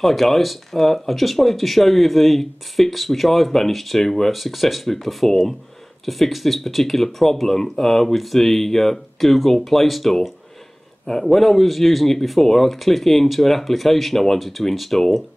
Hi guys, uh, I just wanted to show you the fix which I've managed to uh, successfully perform to fix this particular problem uh, with the uh, Google Play Store. Uh, when I was using it before I'd click into an application I wanted to install,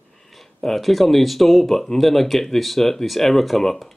uh, click on the install button then I'd get this, this error come up.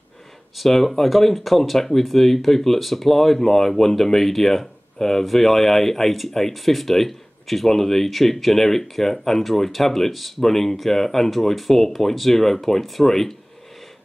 So I got into contact with the people that supplied my Wondermedia VIA 8850 which is one of the cheap generic uh, Android tablets running uh, Android 4.0.3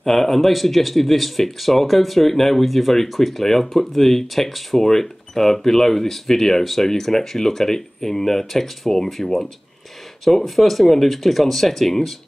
uh, and they suggested this fix. So I'll go through it now with you very quickly. I've put the text for it uh, below this video so you can actually look at it in uh, text form if you want. So first thing we're going to do is click on settings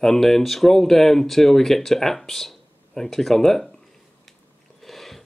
and then scroll down till we get to apps and click on that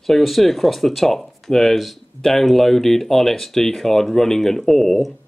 so you'll see across the top there's downloaded on SD card running an all.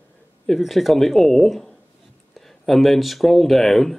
If you click on the all and then scroll down,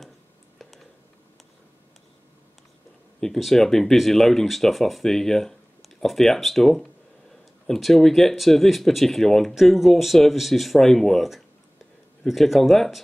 you can see I've been busy loading stuff off the uh, off the App Store until we get to this particular one, Google Services Framework. If you click on that,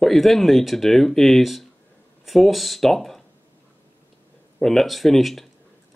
what you then need to do is force stop. When that's finished,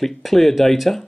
click Clear Data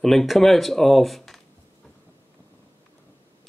and then come out of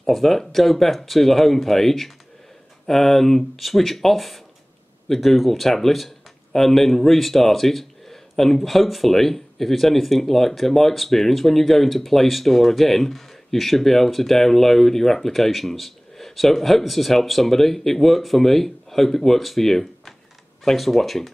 of that, go back to the home page and switch off the Google tablet and then restart it and hopefully if it's anything like uh, my experience when you go into Play Store again you should be able to download your applications. So I hope this has helped somebody. It worked for me. Hope it works for you. Thanks for watching.